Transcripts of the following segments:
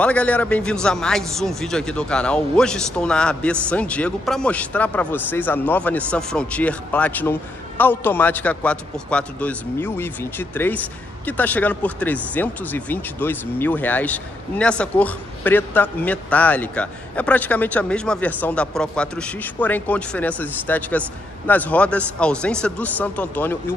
Fala galera, bem-vindos a mais um vídeo aqui do canal. Hoje estou na AB San Diego para mostrar para vocês a nova Nissan Frontier Platinum automática 4x4 2023 que está chegando por 322 mil reais nessa cor preta metálica. É praticamente a mesma versão da Pro 4X, porém com diferenças estéticas nas rodas, ausência do Santo Antônio e o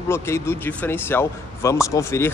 bloqueio do diferencial. Vamos conferir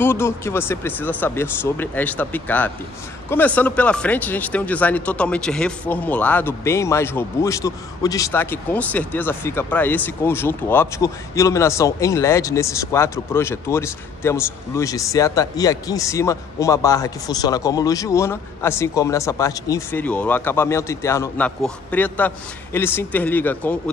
tudo que você precisa saber sobre esta picape. Começando pela frente, a gente tem um design totalmente reformulado, bem mais robusto. O destaque com certeza fica para esse conjunto óptico, iluminação em LED nesses quatro projetores. Temos luz de seta e aqui em cima uma barra que funciona como luz diurna, assim como nessa parte inferior. O acabamento interno na cor preta, ele se interliga com o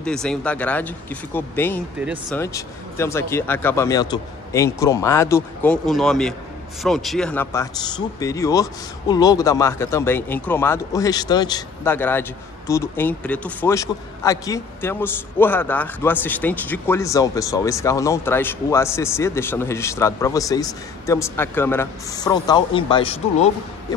desenho da grade, que ficou bem interessante. Temos aqui acabamento em cromado com o nome Frontier na parte superior, o logo da marca também em cromado, o restante da grade tudo em preto fosco. Aqui temos o radar do assistente de colisão, pessoal. Esse carro não traz o ACC, deixando registrado para vocês. Temos a câmera frontal embaixo do logo e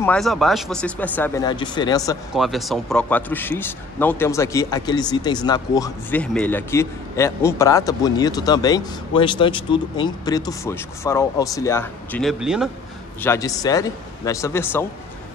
mais abaixo vocês percebem né, a diferença com a versão Pro 4X. Não temos aqui aqueles itens na cor vermelha. Aqui é um prata bonito também. O restante tudo em preto fosco. Farol auxiliar de neblina, já de série nesta versão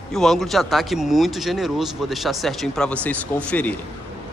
e o ângulo de ataque muito generoso, vou deixar certinho para vocês conferirem.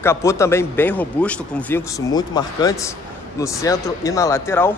Capô também bem robusto, com vincos muito marcantes no centro e na lateral.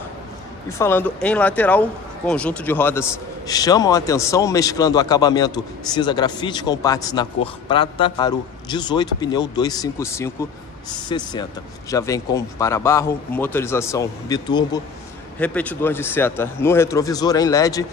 E falando em lateral, conjunto de rodas chamam a atenção, mesclando o acabamento cinza grafite com partes na cor prata, aro 18, pneu 255 60. Já vem com para-barro, motorização biturbo, repetidor de seta no retrovisor em LED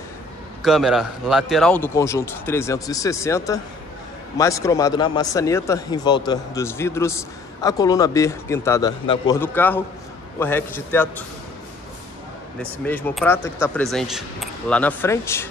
câmera lateral do conjunto 360, mais cromado na maçaneta em volta dos vidros, a coluna B pintada na cor do carro, o rack de teto nesse mesmo prata que está presente lá na frente,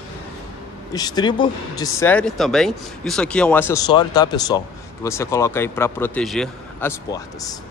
estribo de série também, isso aqui é um acessório, tá pessoal? Que você coloca aí para proteger as portas.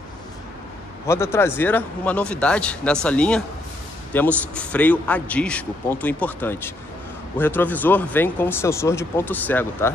Roda traseira, uma novidade nessa linha, temos freio a disco, ponto importante. O retrovisor vem com sensor de ponto cego, tá?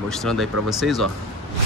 Mostrando aí para vocês, ó.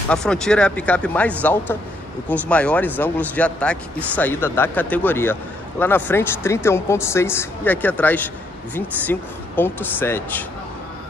A Frontier é a picape mais alta e com os maiores ângulos de ataque e saída da categoria. Lá na frente 31.6 e aqui atrás 25.7.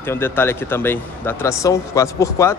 Tem um detalhe aqui também da tração 4x4.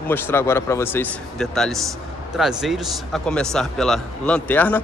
Vou mostrar agora para vocês detalhes traseiros, a começar pela lanterna.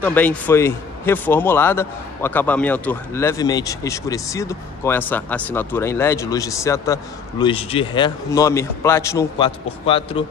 Também foi reformulada, o acabamento levemente escurecido, com essa assinatura em LED, luz de seta, luz de ré, nome Platinum 4x4,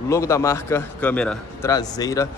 logo da marca, câmera traseira.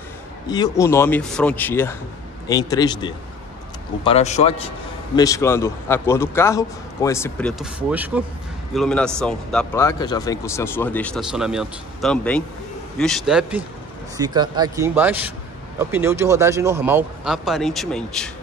E o nome Frontier em 3D. O para-choque mesclando a cor do carro com esse preto fosco, iluminação da placa, já vem com o sensor de estacionamento também, e o step fica aqui embaixo é o pneu de rodagem normal, aparentemente.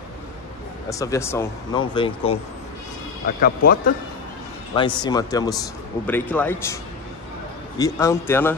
Essa versão não vem com a capota. Lá em cima temos o brake light e a antena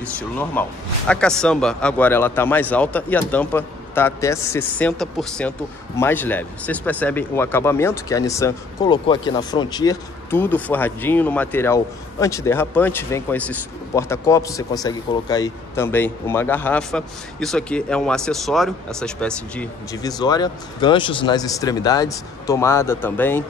estilo normal. A caçamba agora ela está mais alta e a tampa está até 60% mais leve. Vocês percebem o acabamento que a Nissan colocou aqui na Frontier, tudo forradinho no material antiderrapante, vem com esses porta-copos, você consegue colocar aí também uma garrafa. Isso aqui é um acessório, essa espécie de divisória, ganchos nas extremidades, tomada também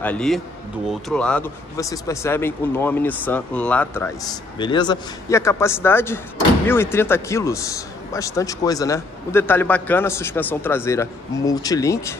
ali do outro lado, e vocês percebem o nome Nissan lá atrás, beleza? E a capacidade, 1.030 quilos, bastante coisa, né? Um detalhe bacana, suspensão traseira multilink,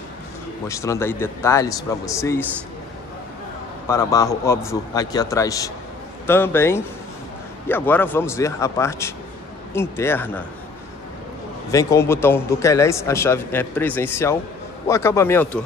mostrando aí detalhes para vocês. Para barro, óbvio, aqui atrás também. E agora vamos ver a parte interna. Vem com o botão do Q10, a chave é presencial. O acabamento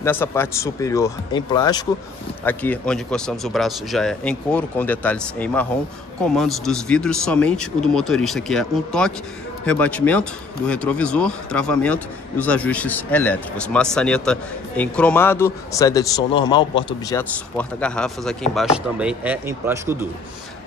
nessa parte superior em plástico. Aqui onde encostamos o braço já é em couro, com detalhes em marrom. Comandos dos vidros, somente o do motorista que é um toque rebatimento do retrovisor, travamento e os ajustes elétricos. Maçaneta em cromado, saída de som normal, porta-objetos, porta-garrafas, aqui embaixo também é em plástico duro.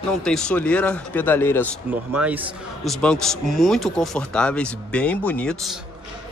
Não tem soleira, pedaleiras normais, os bancos muito confortáveis, bem bonitos.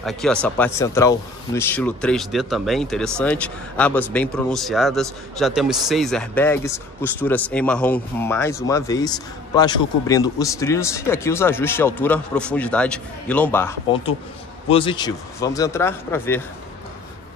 Aqui, ó, essa parte central no estilo 3D também, interessante. Abas bem pronunciadas. Já temos seis airbags, costuras em marrom mais uma vez. Plástico cobrindo os trilhos e aqui os ajustes de altura, profundidade e lombar. Ponto positivo. Vamos entrar para ver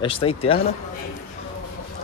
esta interna.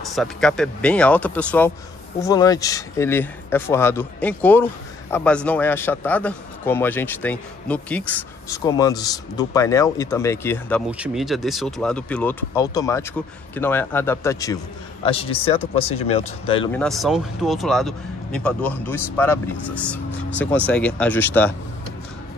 Essa picape é bem alta, pessoal. O volante, ele é forrado em couro. A base não é achatada, como a gente tem no Kicks os comandos do painel e também aqui da multimídia, desse outro lado o piloto automático que não é adaptativo. Haste de seta com acendimento da iluminação, do outro lado limpador dos para-brisas. Você consegue ajustar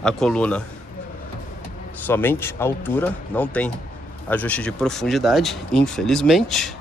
a coluna somente a altura, não tem ajuste de profundidade, infelizmente.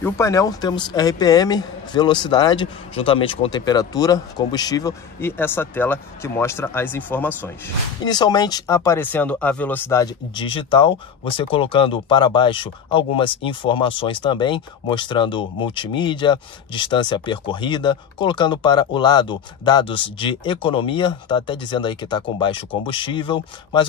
E o painel temos RPM, velocidade, juntamente com temperatura, combustível e essa tela que mostra as informações. Inicialmente aparecendo a velocidade digital, você colocando para baixo algumas informações também, mostrando multimídia, distância percorrida, colocando para o lado dados de economia, tá até dizendo aí que está com baixo combustível, mais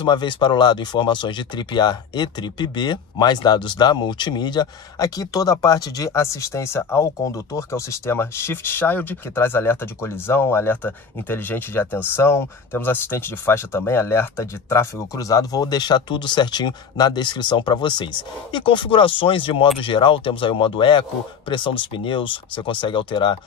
uma vez para o lado informações de trip A e trip B, mais dados da multimídia, aqui toda a parte de assistência ao condutor, que é o sistema Shift Child, que traz alerta de colisão, alerta inteligente de atenção. Temos assistente de faixa também, alerta de tráfego cruzado. Vou deixar tudo certinho na descrição para vocês. E configurações de modo geral, temos aí o modo eco, pressão dos pneus, você consegue alterar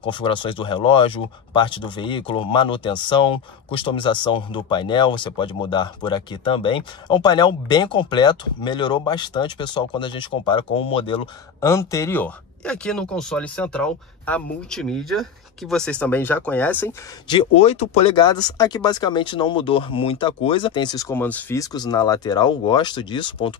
configurações do relógio, parte do veículo, manutenção, customização do painel, você pode mudar por aqui também. É um painel bem completo, melhorou bastante, pessoal, quando a gente compara com o modelo anterior. E aqui no console central, a multimídia, que vocês também já conhecem, de 8 polegadas. Aqui basicamente não mudou muita coisa. Tem esses comandos físicos na lateral, gosto disso, ponto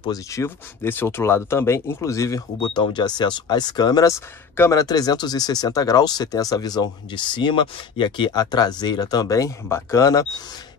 positivo. Desse outro lado também, inclusive o botão de acesso às câmeras. Câmera 360 graus, você tem essa visão de cima e aqui a traseira também, bacana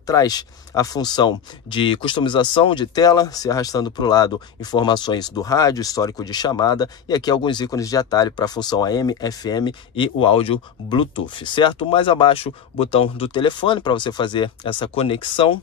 traz a função de customização de tela, se arrastando para o lado informações do rádio, histórico de chamada e aqui alguns ícones de atalho para a função AM, FM e o áudio Bluetooth, certo? Mais abaixo, botão do telefone para você fazer essa conexão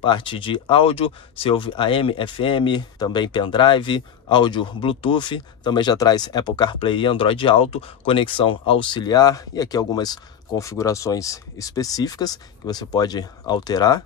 parte de áudio, você ouve AM, FM, também pendrive, áudio Bluetooth, também já traz Apple CarPlay e Android Auto, conexão auxiliar e aqui algumas configurações específicas que você pode alterar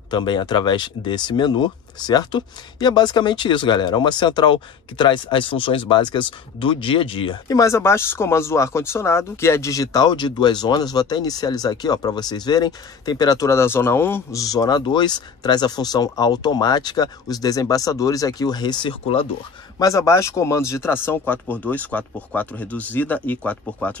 também através desse menu, certo? E é basicamente isso, galera. É uma central que traz as funções básicas do dia a dia. E mais abaixo, os comandos do ar-condicionado, que é digital de duas zonas. Vou até inicializar aqui, ó, para vocês verem. Temperatura da zona 1, zona 2, traz a função automática, os desembaçadores e aqui o recirculador. Mais abaixo, comandos de tração 4x2, 4x4 reduzida e 4x4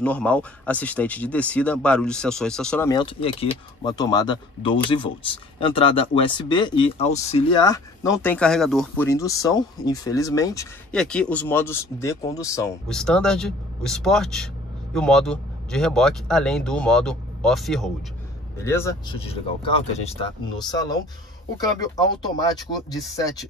normal, assistente de descida, barulho sensor de estacionamento e aqui uma tomada 12 volts. Entrada USB e auxiliar, não tem carregador por indução, infelizmente, e aqui os modos de condução. O Standard, o Sport e o modo de reboque, além do modo off-road. Beleza? Deixa eu desligar o carro que a gente está no salão o câmbio automático de 7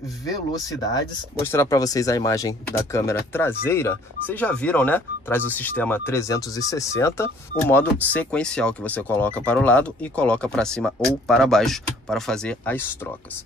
velocidades. Vou mostrar para vocês a imagem da câmera traseira. Vocês já viram, né? Traz o sistema 360, o modo sequencial que você coloca para o lado e coloca para cima ou para baixo para fazer as trocas.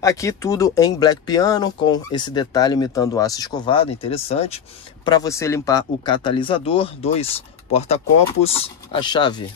Aqui tudo em black piano, com esse detalhe imitando aço escovado, interessante. Para você limpar o catalisador, dois porta-copos, a chave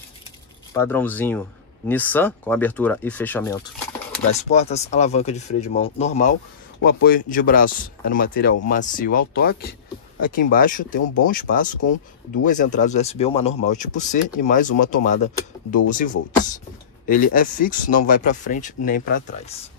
padrãozinho Nissan, com abertura e fechamento das portas, alavanca de freio de mão normal, o apoio de braço é no material macio ao toque. Aqui embaixo tem um bom espaço com duas entradas USB, uma normal tipo C e mais uma tomada 12 volts. Ele é fixo, não vai para frente nem para trás.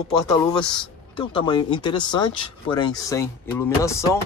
O porta-luvas tem um tamanho interessante, porém sem iluminação.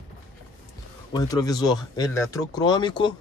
O retrovisor eletrocrômico,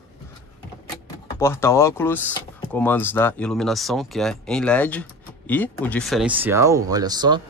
porta-óculos, comandos da iluminação, que é em LED. E o diferencial, olha só,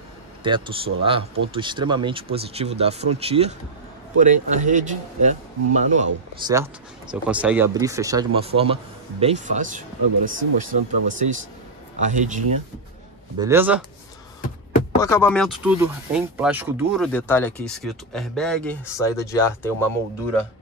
teto solar, ponto extremamente positivo da Frontier. Porém, a rede é manual, certo? Você consegue abrir e fechar de uma forma bem fácil. Agora sim, mostrando para vocês a redinha, beleza? O acabamento tudo em plástico duro, detalhe aqui escrito airbag, saída de ar tem uma moldura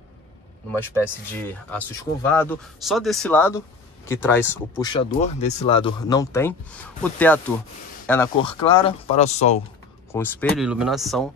numa espécie de aço escovado. Só desse lado que traz o puxador, desse lado não tem. O teto é na cor clara, para-sol com espelho e iluminação.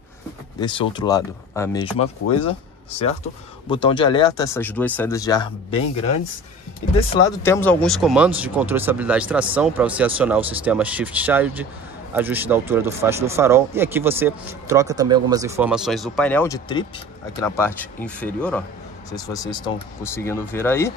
Desse outro lado, a mesma coisa, certo? Botão de alerta, essas duas saídas de ar bem grandes. E desse lado temos alguns comandos de controle de estabilidade de tração para você acionar o sistema Shift Child, ajuste da altura do facho do farol. E aqui você troca também algumas informações do painel de trip, aqui na parte inferior, ó. Não sei se vocês estão conseguindo ver aí.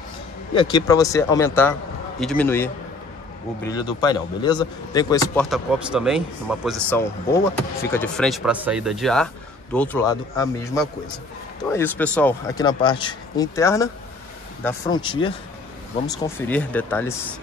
E aqui para você aumentar e diminuir o brilho do painel, beleza? Vem com esse porta-copos também, numa posição boa, fica de frente para a saída de ar, do outro lado a mesma coisa. Então é isso, pessoal, aqui na parte interna da Frontier, vamos conferir detalhes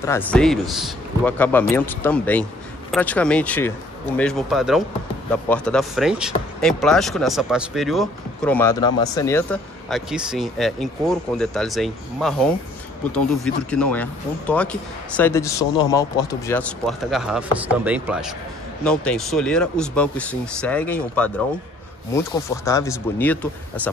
traseiros e o acabamento também. Praticamente o mesmo padrão da porta da frente, em plástico nessa parte superior, cromado na maçaneta, aqui sim é em couro com detalhes em marrom, botão do vidro que não é um toque, saída de som normal, porta-objetos, porta-garrafas, também em plástico. Não tem soleira, os bancos sim seguem o padrão, muito confortáveis, bonito. Essa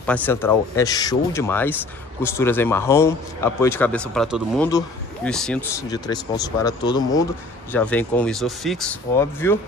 parte central é show demais, costuras em marrom, apoio de cabeça para todo mundo e os cintos de três pontos para todo mundo. Já vem com o isofix, óbvio,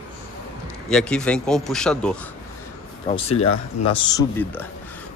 e aqui vem com o puxador para auxiliar na subida.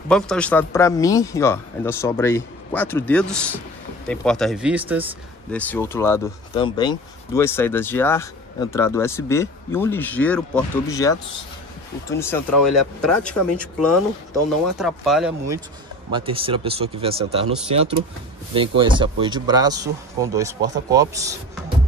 O banco está ajustado para mim e ó, ainda sobra aí quatro dedos tem porta-revistas, desse outro lado também, duas saídas de ar, entrada USB e um ligeiro porta-objetos. O túnel central ele é praticamente plano, então não atrapalha muito uma terceira pessoa que vier sentar no centro. Vem com esse apoio de braço, com dois porta-copos.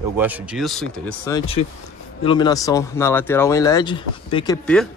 Eu gosto disso, interessante. Iluminação na lateral em LED, PQP,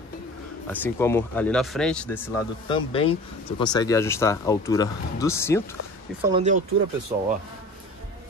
assim como ali na frente, desse lado também. Você consegue ajustar a altura do cinto. E falando em altura, pessoal, ó,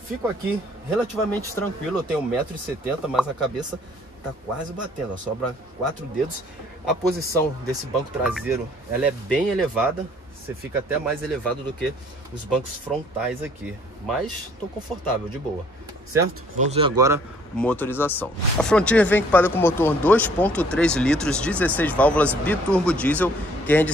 fico aqui relativamente tranquilo, eu tenho 1,70m, mas a cabeça tá quase batendo, ó, sobra quatro dedos. A posição desse banco traseiro, ela é bem elevada, você fica até mais elevado do que os bancos frontais aqui, mas tô confortável, de boa, certo? Vamos ver agora motorização. A Frontier vem equipada com motor 2.3 litros, 16 válvulas biturbo diesel, que rende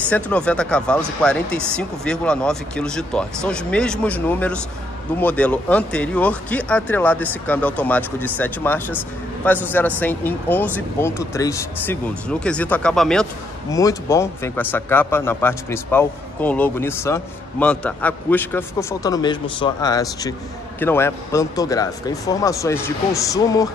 190 cavalos e 45,9 kg de torque. São os mesmos números do modelo anterior, que atrelado esse câmbio automático de 7 marchas, faz o 0 a 100 em 11.3 segundos. No quesito acabamento, muito bom, vem com essa capa na parte principal, com o logo Nissan, manta acústica, ficou faltando mesmo só a haste que não é pantográfica. Informações de consumo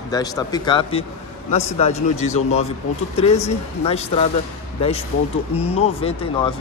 desta picape na cidade no diesel 9.13, na estrada 10.99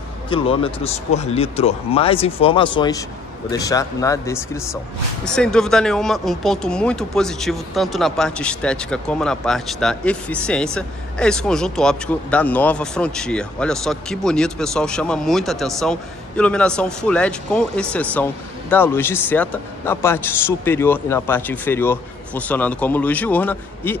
km por litro. Mais informações vou deixar na descrição. E sem dúvida nenhuma, um ponto muito positivo, tanto na parte estética como na parte da eficiência, é esse conjunto óptico da nova Frontier. Olha só que bonito, pessoal, chama muita atenção. Iluminação Full LED, com exceção da luz de seta na parte superior e na parte inferior funcionando como luz diurna e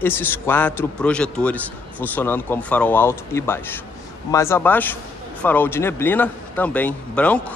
esses quatro projetores funcionando como farol alto e baixo. Mais abaixo, farol de neblina, também branco,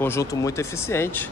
conjunto muito eficiente.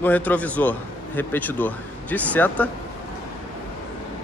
No retrovisor, repetidor de seta.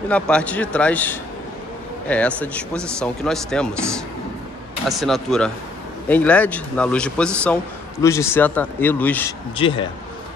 E na parte de trás é essa disposição que nós temos. Assinatura em LED na luz de posição, luz de seta e luz de ré.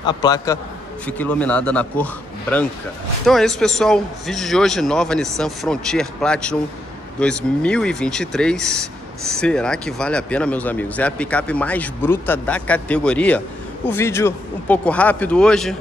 A placa fica iluminada na cor branca. Então é isso, pessoal. Vídeo de hoje, nova Nissan Frontier Platinum 2023. Será que vale a pena, meus amigos? É a picape mais bruta da categoria. O vídeo um pouco rápido hoje,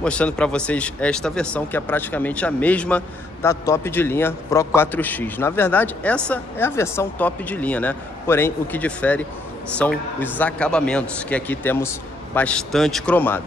mostrando para vocês esta versão que é praticamente a mesma da top de linha Pro 4X. Na verdade, essa é a versão top de linha, né? Porém, o que difere são os acabamentos, que aqui temos bastante cromado.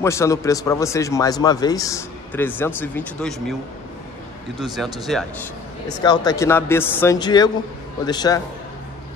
Mostrando o preço para vocês mais uma vez, R$ 322.200. Esse carro está aqui na B San Diego, vou deixar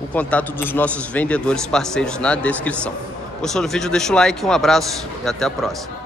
o contato dos nossos vendedores parceiros na descrição. Gostou do vídeo? Deixa o like, um abraço e até a próxima.